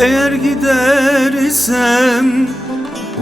Eğer gidersem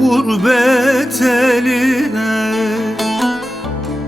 gurbet eline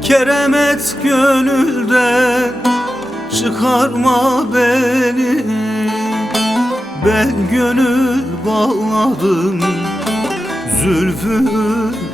Keremet gönülden çıkarma beni. Ben gönül bağladım zülfün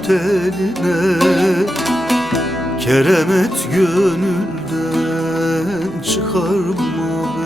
teline Keremet gönülden çıkarma beni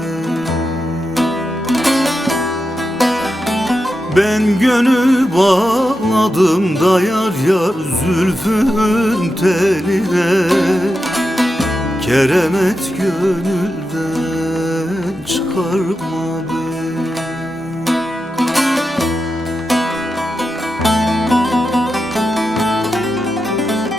Ben gönül bağladım da yar yar zülfün teline. Keremet gönülden çıkarma beni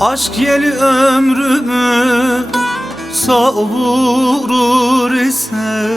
Aşk yeli ömrümü savurur ise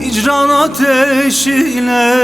Hicran ateşiyle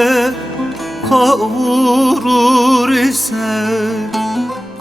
kavurur ise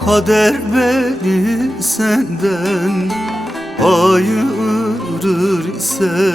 Kader beni senden ayırır ise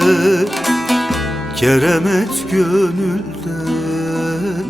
Keremet gönülden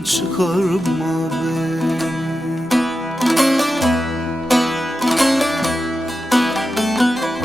çıkarma beni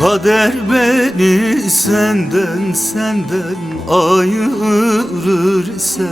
Kader beni senden senden ayırır ise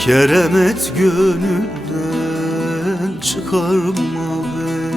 Keremet gönülden çıkarma beni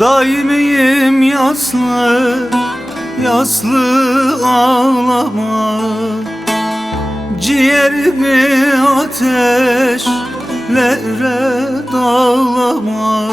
Daimiyim yaslı, yaslı ağlama. Ciğerimi ateşlere dağlama.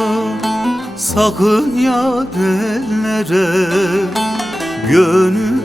Sakın ya ellere gönül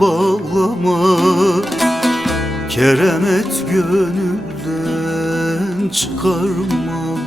bağlama. Keremet gönülden çıkarma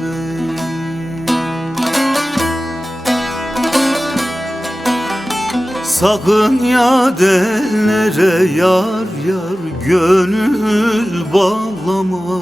Sakın ya dellere yar yar gönül bağlama.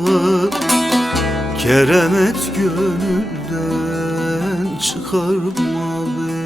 Keremet gönülden çıkarma beni